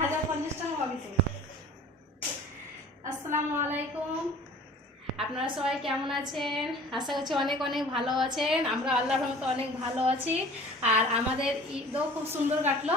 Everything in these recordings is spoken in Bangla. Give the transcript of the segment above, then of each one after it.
হাজার পঞ্চাশ আসসালামু আলাইকুম। আপনারা সবাই কেমন আছেন? আশা করছি অনেক অনেক ভালো আছেন। আমরা আল্লাহর রহমতে অনেক ভালো আছি। আর আমাদের ঈদও খুব সুন্দর কাটলো।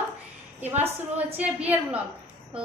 এবার শুরু হচ্ছে বিয়ের ব্লগ তো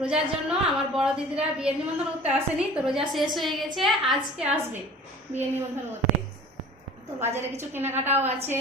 রোজার জন্য আমার বড় দিদিরা বিয়ের নিমন্ত্রণ করতে আসেনি। তো রোজা শেষ হয়ে গেছে। আজকে আসবে বিয়ের নিমন্ত্রণ করতে। তো বাজারে কিছু কেনাকাটাও আছে।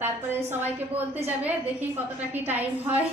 তারপরে সবাইকে বলতে যাবে, দেখি কতটা কি টাইম হয়।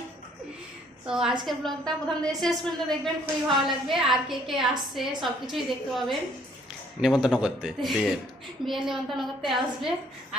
তো আজকের ব্লগটা প্রথম থেকে শেষ পর্যন্ত দেখবেন খুবই ভালো লাগবে। আর কে কে আসছে সব কিছুই দেখতে পাবেন। নিমন্ত্রণ করতে বিয়ের বিয়ের নিমন্ত্রণ করতে আসবে।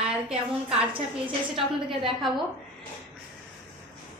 আর কেমন কার্ড ছাপিয়েছে সেটা আপনাদেরকে দেখাবো।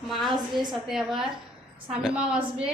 মা আসবে সাথে আবার স্বামী মাও আসবে।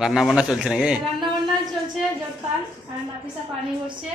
রান্না বান্না চলছে নাকি? রান্না বান্না চলছে জোরতাল আর নাফিসা পানি করছে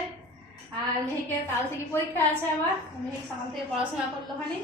আর মেহেকের কাল থেকে পরীক্ষা আছে আবার। মেহেক সকাল থেকে পড়াশোনা করল খানি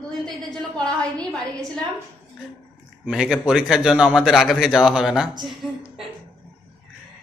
দুদিন তো ঈদের জন্য পড়া হয়নি বাড়ি গেছিলাম। মেহেকের পরীক্ষার জন্য আমাদের আগে থেকে যাওয়া হবে না?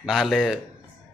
নাহলে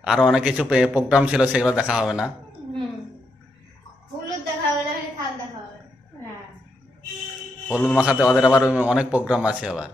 আরও অনেক কিছু প্রোগ্রাম ছিল সেগুলো দেখা হবে না। হলুদ হ্যাঁ। হলুদ মাখাতে ওদের আবার অনেক প্রোগ্রাম আছে আবার।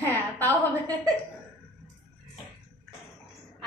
হ্যাঁ তাও হবে।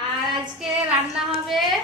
আর আজকে রান্না হবে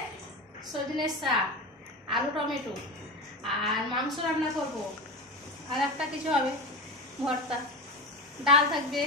সজনের শাক আলু টমেটো। আর মাংস রান্না করব। আর একটা কিছু হবে ভর্তা। ডাল থাকবে।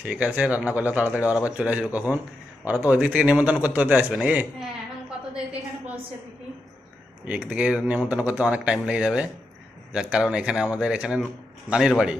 ঠিক আছে রান্না করলে তাড়াতাড়ি ওরা আবার চলে আসবে কখন? ওরা তো ওই দিক থেকে নিমন্ত্রণ করতে হতে আসবে নাকি? হ্যাঁ এখন কত দেরিতে এখানে পৌঁছে দেখি এক দিকে নিমন্ত্রণ করতে অনেক টাইম লেগে যাবে। যার কারণ এখানে আমাদের এখানে নানির বাড়ি।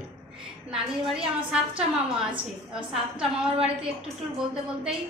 নানির বাড়ি আমার সাতটা মামা আছে। সাতটা মামার বাড়িতে একটু একটু বলতে বলতেই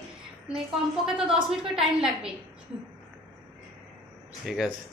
মানে কমপক্ষে তো দশ মিনিট করে টাইম লাগবে ঠিক আছে।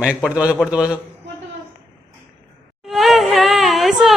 মেহেক পড়তে বসো পড়তে বসো। হ্যাঁ এসো।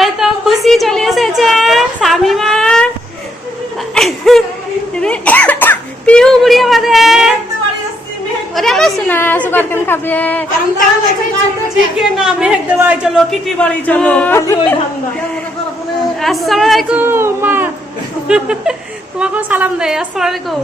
এই তো খুশি চলে এসেছে স্বামীমা পিহু বুড়ি আমাদের। ওরে আমার শোনা সুগার কেন খাবে? না মেহেক দেওয়াই চলো কিটি বাড়ি চলো? খালি আসসালামু আলাইকুম মা। তোমাকে সালাম দেয় আসসালামু আলাইকুম।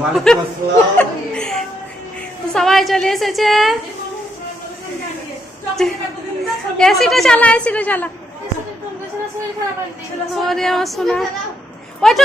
সবাই চলে এসেছে। এসিটা চালা এসিটা চালা ওরে আমার শোনা ওই তো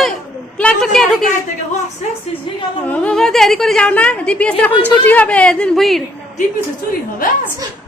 প্লাগটা কে ঢুকে থেকে ও শেষ সিজি গেল ও, দেরি করে যাও না ডিপিএস এখন ছুটি হবে এদিন ভিড়। টিপি চুরি হবে?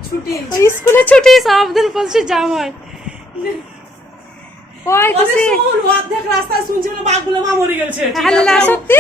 ছুটি। ওই স্কুলে ছুটি সব দিন পৌঁছে জাম হয় ওই খুশি অর্ধেক রাস্তায় শুনছিল বাঘগুলো মা মরে গেছে? আল্লাহ সত্যি?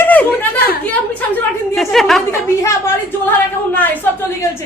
না কি আমি সামনে পাঠিয়ে দিয়েছে? বিহা বাড়ি জোলহার এখন নাই সব চলে গেছে।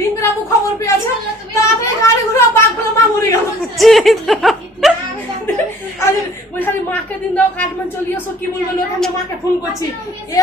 বিন্দুরাবু খবর পেয়েছে। তারপরে গাড়ি ঘুরে বাঘগুলো মা মরে গেল মাকে দিন দাও কাঠমান চলে এসো। কি বলব ওখানে মাকে ফোন করছি।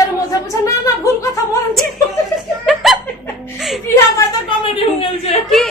এর মধ্যে বলছে না না ভুল কথা কমেডি হয়ে গেছে। কি?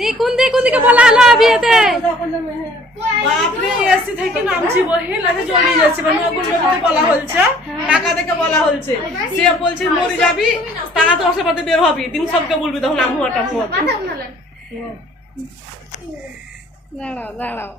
দেখুন দেখুন দিকে বলা হলো বিয়েতে। বাপরে এসি থেকে নামছি বহি লাগে যাচ্ছে মানে ওগুলো বলা হচ্ছে। টাকা থেকে বলা হচ্ছে সে বলছে মরে যাবি টাকা তো পাতে বের হবি। দিন সবকে বলবি তখন আমু আটা আমু দাঁড়াও দাঁড়াও।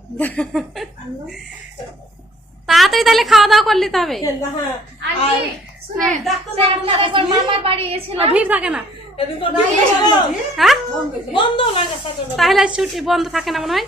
তাড়াতাড়ি তাহলে খাওয়া দাওয়া করলি তবে ভিড় থাকে না। হ্যাঁ বন্ধ লাগে সাথে তাহলে ছুটি বন্ধ থাকে না মনে হয়?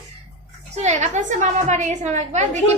শুনেন আপনার সে মামার বাড়ি গেছিলাম একবার? দেখি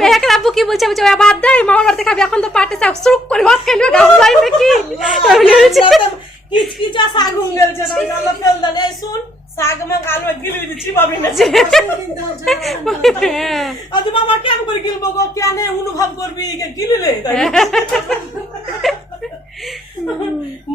মেয়েকে আব্বু কি বলছে? বলছে বাদ দেয় মামার বাড়িতে খাবি এখন তো পাটে সুরুক করে ভাত গাছ কি কিচকিচা শাক হয়ে গেছে না ফেল দেন শুন শাক মা গালো গিলি দিচ্ছি পাবি না। হ্যাঁ। আজ মামা কেন করে গিলবো গো কেন অনুভব করবি কে গিলিলে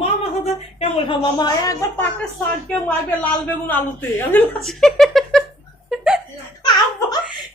মামা কথা কেমন মামা? একবার পাকে শাককে মারবে লাল বেগুন আলুতে। আমি বলছি, আব্বা,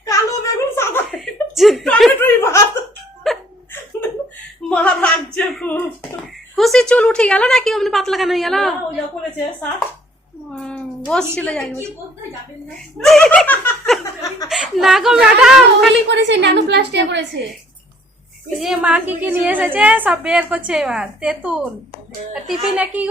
কালো বেগুন সাদা টমেটোই ভাত মা রাখছে খুব উঠে গেল নাকি অমনি পাতলা কেন হয়ে গেল বসছিল না গো ম্যাডাম খালি করেছে ন্যানো প্লাস্টিয়া করেছে যে মা কি কি নিয়ে এসেছে সব বের করছে এবার তেঁতুল টিফিনে কি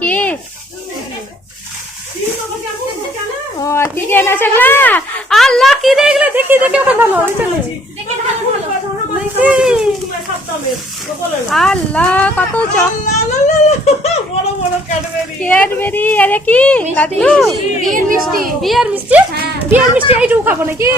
কি ও কি এনেছে রে আল্লাহ কত ক্যাডবেরি আরে কি? বিয়ের মিষ্টি। বিয়ের মিষ্টি? বিয়ের মিষ্টি এইটুকু খাব নাকি?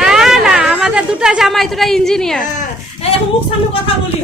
না না আমাদের দুটা জামাই দুটো ইঞ্জিনিয়ার। হ্যাঁ, বলি।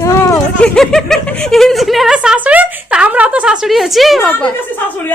শাশুড়ি? তা আমরাও তো শাশুড়ি আছি? বাবা শাশুড়ি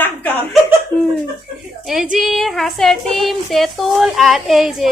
এই যে হাঁসের ডিম তেঁতুল আর এই যে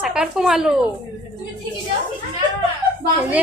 সাকার কুমালু এই যে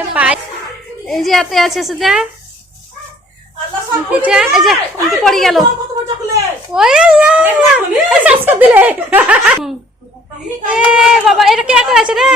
এই যে এতে আছে সেটা পিঠে। এই যে উল্টে পড়ে গেল। ওই আল্লাহ। দিলে। এ বাবা এটা কে করেছে রে।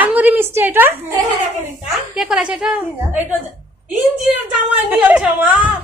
আঙ্গুরি মিষ্টি এটা। কে করেছে এটা? আমার।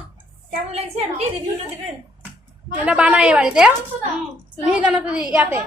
কেমন লাগছে? রিভিউটা দিবেন? এটা বানাই বাড়িতে তুমি জানো তো ইয়াতে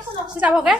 যাব কে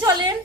চলেন।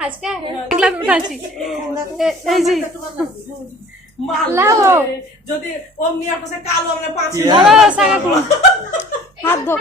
আজকে? এগুলা উঠাচ্ছি এ- এই যে। মাল্লা লাও। যদি অমনি আপনার কালো আমরা পাঁচ হাত ধো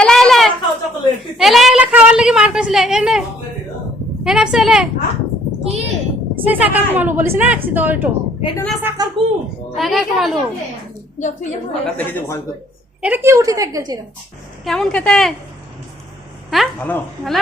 এলে এলে। খাও চকলেট। এগুলা খাওয়ার লাগি মার কইছিলে। এনে। আপসে এলে কি? সেই সাকা কমালু বলিস না তো ওইটো এটা না সাকার কুম সাকা কমালু এটা কি উঠি থাক গেছে কেমন খেতে? হ্যাঁ ভালো। ভালো?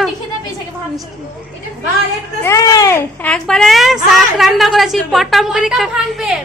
এই একবারে শাক রান্না করেছি পটম করে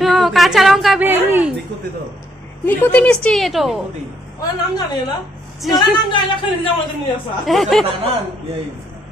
হ্যাঁ, কাঁচা লঙ্কা ভেঙি নিকুতি মিষ্টি এটো ওর নাম জানে না। নাম জানে না খেলে আমাদের নিয়ে আসা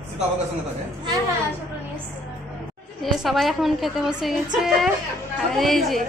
এই হ্যাঁ হ্যাঁ। যে সবাই এখন খেতে বসে গেছে। আর এই যে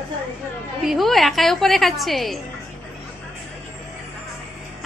পিহু একাই উপরে খাচ্ছে।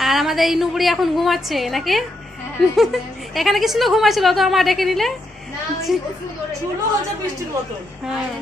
আর আমাদের ইনুপুরি এখন ঘুমাচ্ছে নাকি? এখানে কি সুন্দর ঘুমাচ্ছিল? তো আমার ডেকে নিলে? চুলো হ্যাঁ।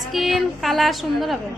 স্কিন কালার সুন্দর হবে।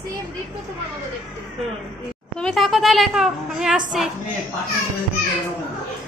সেম ডিপ তো তোমার মতো দেখতে। তুমি থাকো তাহলে খাও আমি আসছি।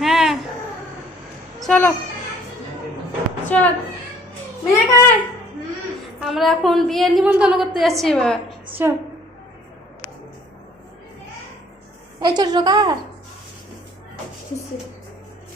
হ্যাঁ। চলো। চল। মেয়ে খাই আমরা এখন বিয়ের নিমন্ত্রণ করতে যাচ্ছি এবার। চল। এই ছোট ঢোকা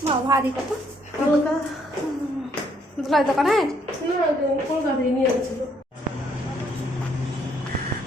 মা ভারী কত ধুলাই দোকানে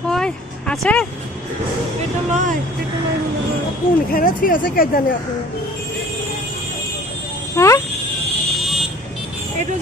ওই আছে? কোন ঘরে ঠিক আছে কে হ্যাঁ? এটা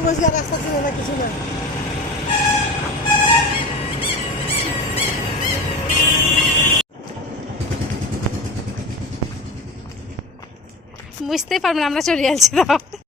বসে রাস্তা কিছু না। বুঝতেই পারবেন আমরা চলে যাচ্ছি তো হ্যাঁ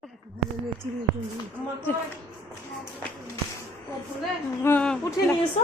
উঠে নিয়ে এসো।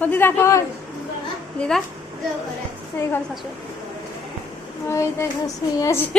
ও দিদা কই? দিদা। এই ঘর শাশুড়ি ওই দেখো শুয়ে আছে।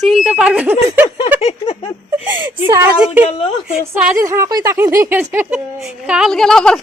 চিনতে পারবে না। সাজি গেল? তাকে নিয়ে গেছে। কাল গেল আমার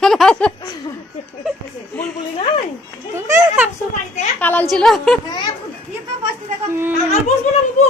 কালাল ছিল আর বসবো না বাবু?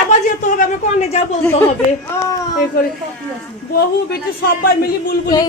আবার যেতে হবে আমি কনে যা বলতে হবে। বহু বেটি সবাই মিলি বুলবুলি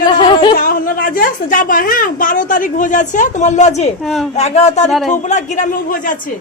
যা হলো রাজেশ যাবা হ্যাঁ? বারো তারিখ ভোজ আছে তোমার লজে। হ্যাঁ। এগারো তারিখ দাঁড়াই। থোপলা গ্রামেও ভোজ আছে।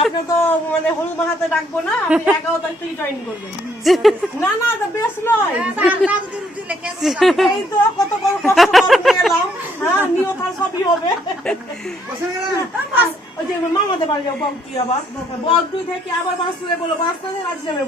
আপনি তো মানে হলুদ মাহাতে রাখব না আপনি এগারো তারিখ থেকে জয়েন করবেন। না না বেশ নয়। এই তো কত বড় কষ্ট করে নিয়ে এলাম হ্যাঁ নিয়ত সবই হবে। মামাদের বাড়ি আবার? থেকে আবার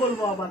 বলব আবার।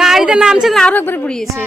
গাড়িতে নামছে না আরও একবার পুড়িয়েছে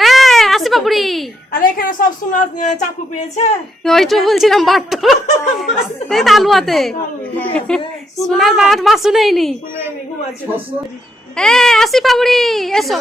হ্যাঁ আসি বাপুরি আর এখানে সব সোনার চাকু পেয়েছে। ওইটু বলছিলাম বাট্ট। এই তালুয়াতে সোনার বাট মা শুনেইনি হ্যাঁ আসি পাবুড়ি এসো।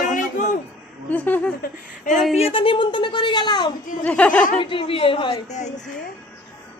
বিয়েতে নিমন্ত্রণ করে গেলাম। বিয়ে হয়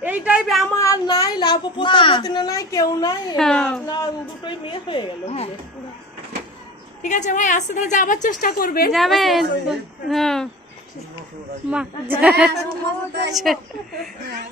এই টাইপে আমার নাই লাভ পোতা নাই কেউ নাই। হ্যাঁ। দুটোই মেয়ে হয়ে গেল। ঠিক আছে ভাই আসতে তাহলে যাবার চেষ্টা করবে যাবেন। হ্যাঁ। মা। আইছি হ্যাঁ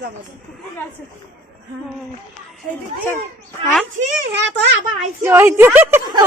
তো আবার আইছি। ওই যে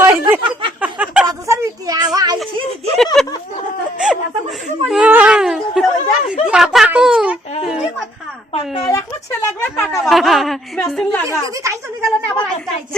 ওই যে কত সার বিটি আবার আইছি দিদি। কথা কু। কথা পাকা। এখন ছেলে একবার পাকা বাবা। মেশিন লাগা। দিদি কাই চলে গেল না আবার আইতে আইছি।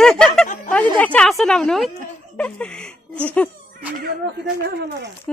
ওই যে দেখছে আসে না আপনি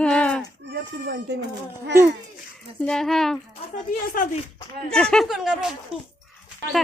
হ্যাঁ। হ্যাঁ। আচ্ছা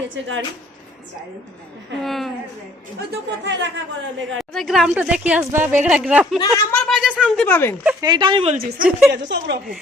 গ্রামটা দেখে আসবা বেগড়া গ্রাম। আমার বাড়িতে শান্তি পাবেন। এইটা আমি বলছি সব রকম।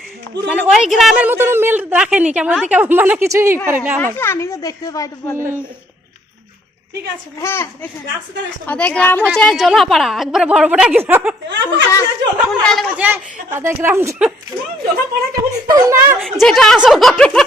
মানে ওই গ্রামের মতন মিল রাখেনি কেমন দিকে মানে কিছুই করেনি আলাদা আমি তো দেখতে পাই তো বলে। ঠিক আছে হ্যাঁ সব- আমাদের গ্রাম হচ্ছে জোলাপাড়া একবারে বড় বড় গ্রাম গ্রাম না যেটা আসল ঘটনা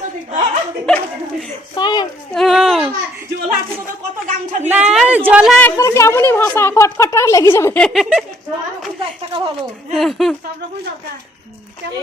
তাই, হ্যাঁ। জোলা আছে তো কত গামছা না দিয়ে জলা একবার কেমনই ভাষা খটখট লেগে যাবে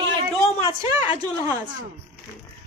এই ডোম আছে আর জলহা আছে।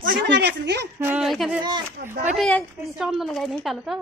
ওইখানে গাড়ি আছে নাকি হ্যাঁ ওইখানে ওইটা চন্দনে যায়নি কালোটা